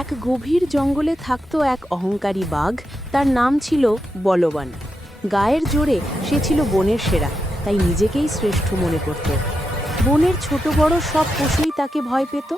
এক গভীর জঙ্গলে থাকত এক অহংকারী বাঘ। তার নাম ছিল বলবান। গায়ের জোরে সে ছিল বনের সেরা, তাই নিজেকেই শ্রেষ্ঠ মনে করত। বনের ছোট বড় সব পশুই তাকে ভয় পেত।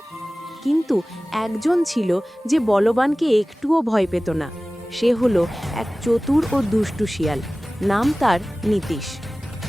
কিন্তু একজন ছিল যে বলবানকে একটুও ভয় পেত না। সে হলো এক চতুর ও দুষ্টু শিয়াল। নাম তার নীতিশ।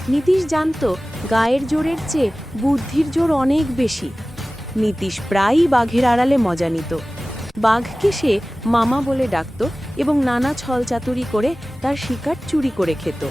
নীতিশ জানতো গায়ের জোরের চেয়ে বুদ্ধির জোর অনেক বেশি। নীতিশ প্রায়ই বাঘের আড়ালে মজা নিত। বাঘকে সে মামা বলে ডাকত এবং নানা ছলচাতুরি করে তার শিকার চুরি করে খেত।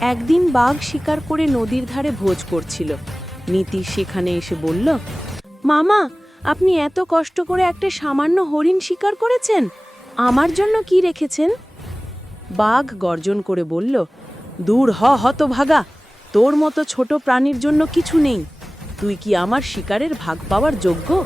একদিন বাঘ শিকার করে নদীর ধারে ভোজ করছিল। নীতিশ সেখানে এসে বলল, মামা, আপনি এত কষ্ট করে একটা সামান্য হরিণ শিকার করেছেন। আমার জন্য কি রেখেছেন? বাঘ গর্জন করে বলল, দূর হ, হতভাগা। তোর মতো ছোট প্রাণীর জন্য কিছু নেই। তুই কি আমার শিকারের ভাগ পাওয়ার যোগ্য?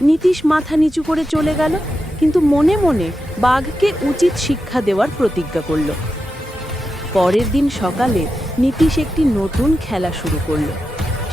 নীতিশ মাথা নিচু করে চলে গেল, কিন্তু মনে মনে বাঘকে উচিত শিক্ষা দেওয়ার প্রতিজ্ঞা করল। পরের দিন সকালে নীতিশ একটি নতুন খেলা শুরু করল।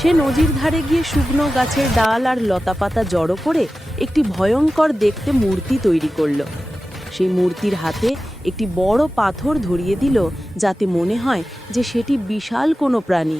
সে নদীর ধারে গিয়ে শুকনো গাছের ডাল আর লতাপাতা জড়ো করে একটি ভয়ঙ্কর দেখতে মূর্তি তৈরি করল। সেই মূর্তির হাতে একটি বড় পাথর ধরিয়ে দিল, যাতে মনে হয় যে সেটি বিশাল কোনো প্রাণী।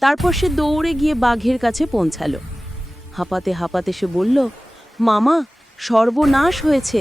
তারপর সে দৌড়ে গিয়ে বাঘের কাছে পৌঁছালো। হাঁপাতে হাঁপাতে সে বলল, মামা, সর্বনাশ হয়েছে।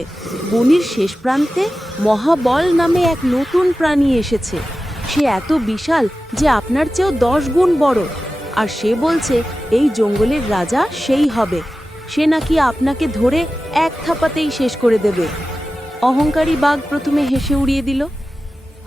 বনির শেষ প্রান্তে মহাবল নামে এক নতুন প্রাণী এসেছে। সে এত বিশাল যে আপনার চেয়েও দশ গুণ বড়। আর সে বলছে, এই জঙ্গলের রাজা সেই হবে। সে নাকি আপনাকে ধরে এক থাপাতেই শেষ করে দেবে। অহংকারী বাঘ প্রথমে হেসে উড়িয়ে দিল,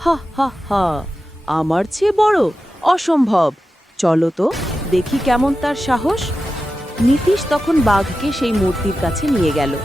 হ, হা হা, আমার চেয়ে বড় অসম্ভব। চলো তো, দেখি কেমন তার সাহস। নীতিশ তখন বাঘকে সেই মূর্তির কাছে নিয়ে গেল।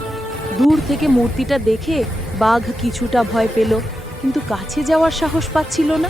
দূর থেকে মূর্তিটা দেখে বাঘ কিছুটা ভয় পেল, কিন্তু কাছে যাওয়ার সাহস পাচ্ছিল না।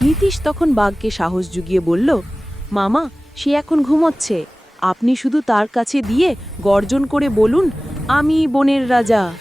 নীতিশ তখন বাঘকে সাহস জুগিয়ে বলল, মামা, সে এখন ঘুমোচ্ছে। আপনি শুধু তার কাছে দিয়ে গর্জন করে বলুন, আমি বনের রাজা।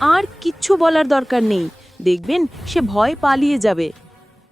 আর কিচ্ছু বলার দরকার নেই। দেখবেন সে ভয় পালিয়ে যাবে।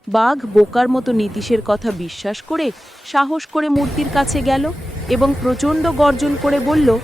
বাঘ বোকার মতো নীতিশের কথা বিশ্বাস করে সাহস করে মূর্তির কাছে গেল। এবং প্রচণ্ড গর্জন করে বলল,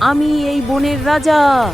আমি এই বনের রাজা!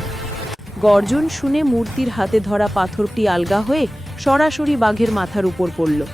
গর্জন শুনে মূর্তির হাতে ধরা পাথরটি আলগা হয়ে সরাসরি বাঘের মাথার উপর পড়ল।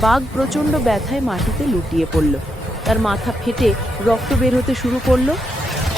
বাঘ প্রচণ্ড ব্যথায় মাটিতে লুটিয়ে পড়ল। তার মাথা ফেটে রক্ত বের হতে শুরু করল।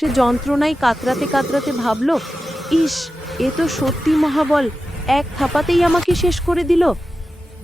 সে যন্ত্রণায় কাতরাতে কাতরাতে ভাবল, ইস, এ তো সত্যি মহাবল, এক থাপাতেই আমাকে শেষ করে দিল।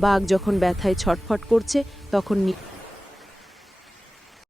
বাঘ যখন ব্যথায় ছটফট করছে, তখন